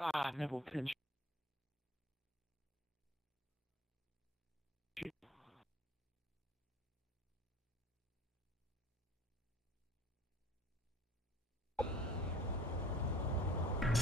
Ah, nipple pinch.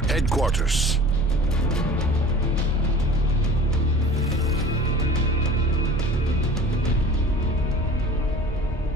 Headquarters.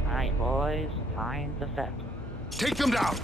Alright, boys, time to set. Take them down.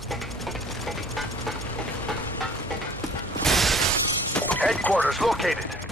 Headquarters located.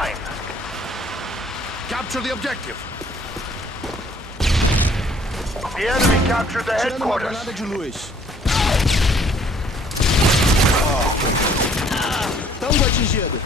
Online. Capture the objective. The enemy captured the headquarters. granada de luz. Tango atingido.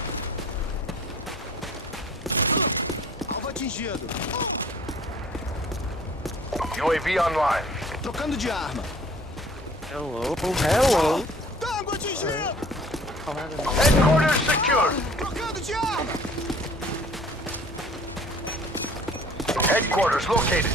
Alvo atingido. UAV online. Trocando de arma. Hello, hello. Tango atingido. Headquarters secured. Trocando de arma. Headquarters located.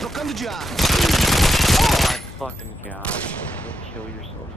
Trocando de arma. Oh my fucking god. Go kill yourself,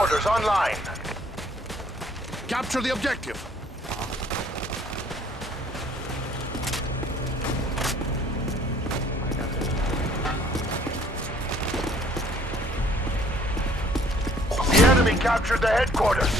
Headquarters online. Capture the objective. I got this. The enemy captured the headquarters.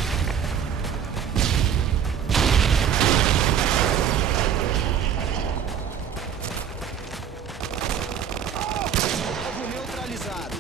Alvo neutralizado.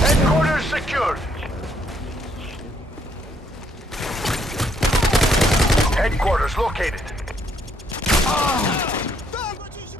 Headquarters secured. Headquarters located. Tango atingido.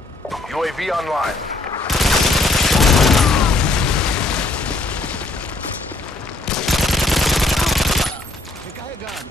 UAV online. Recarregando.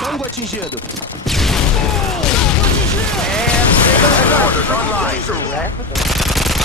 Tango atingido. Headquarters online.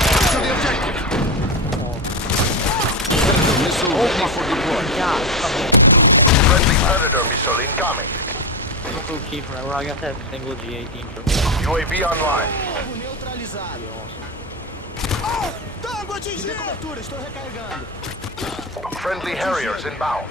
Capture the objective. Predator missile ready for deployment. Friendly Predator incoming. Triple key forever. I got that single G18 triple. UAV online. Neutralizado. Tango atingido. Cobertura, estou recarregando. Friendly Harriers inbound.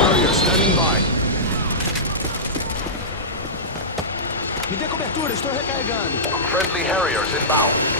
Harrier standing by. Me dê cobertura, estou recarregando. Friendly Harriers inbound.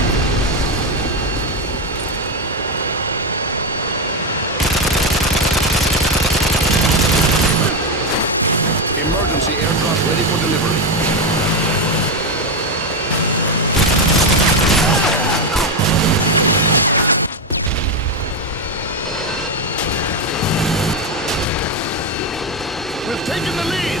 We've taken the lead.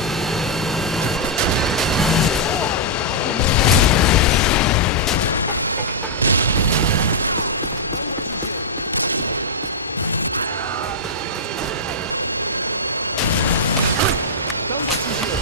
Tango atingido.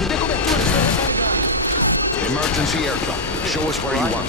Me dê cobertura, estou. Emergency aircraft. Show us where you want.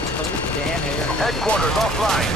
Damn. Headquarters offline.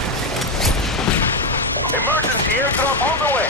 Emergency airdrop on the way.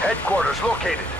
Headquarters located.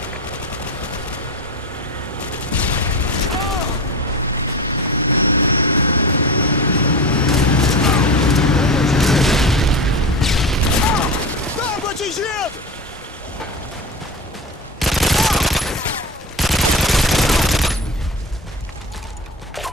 shield!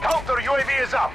Counter UAV is up.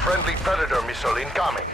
Friendly Predator missile incoming.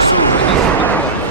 Missile ready for deployment.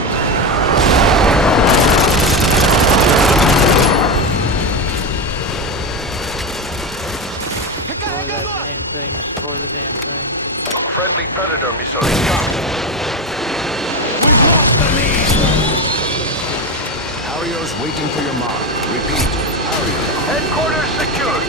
Destroy that damn thing. Destroy the damn thing. Friendly Predator missile incoming. We've lost the lead! Harriers waiting for your mark. Repeat, Harrier. Headquarters secured.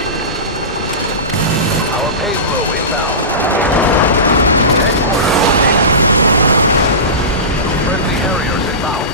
Our payload inbound. Headquarters located. Friendly Harriers inbound.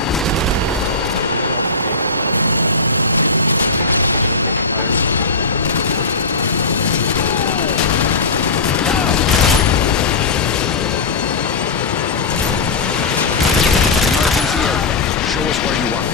Emergency aircraft. Show us where you are.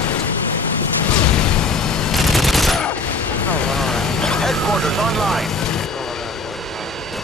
Headquarters online.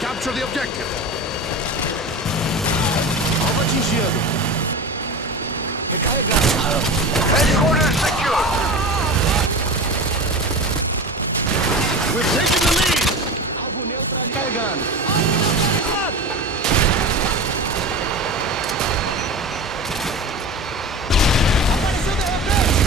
Capture the objective. Alvo atingido. Recarregado. Headquarters secured. We've taken the lead! Alvo neutralizado. Carregando. Apareceu de repente!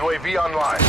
UAV online.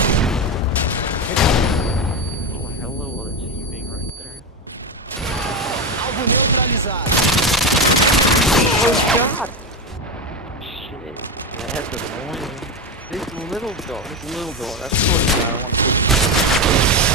Oh, hello, achieving right there. Alvo neutralizado. Oh god! Shit. That's annoying. This little dog, this little dog, that's what I want to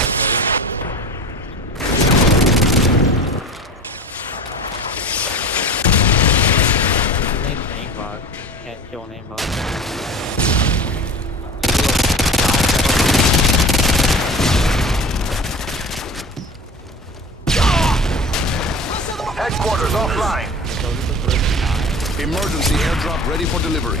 ready for delivery.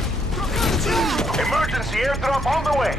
Emergency airdrop on the way.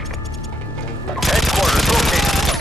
Headquarters located.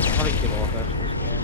I'm gonna off after this game.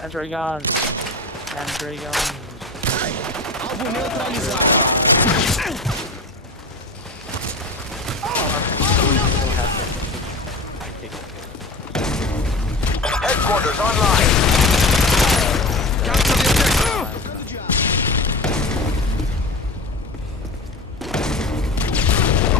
Sentry guns! Sentry guns! Alvo neutralizado. Headquarters online. Capture the objective.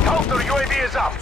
Counter UAV is up.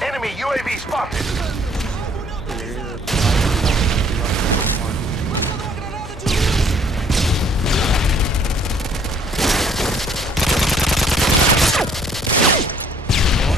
Enemy UAV spotted.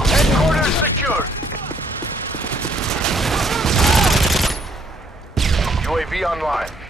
Headquarters secured. UAV online.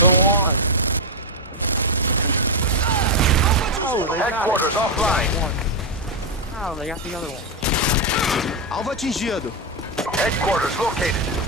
Go on! No, they got. Headquarters offline. One. No, they got the other one. Alvo atingido. Headquarters located.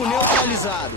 Alvo neutralizado.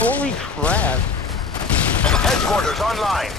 Holy crap. Headquarters online.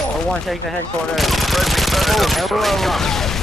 I want to take the headquarters. Friendly Predator missile hello. incoming.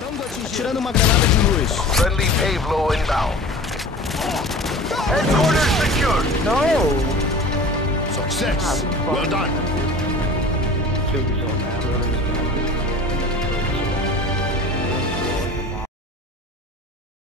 Tango atingido. Atirando uma granada de luz. Friendly Pave Low inbound. Headquarters secured. No! Success. Well done. Kill yourself.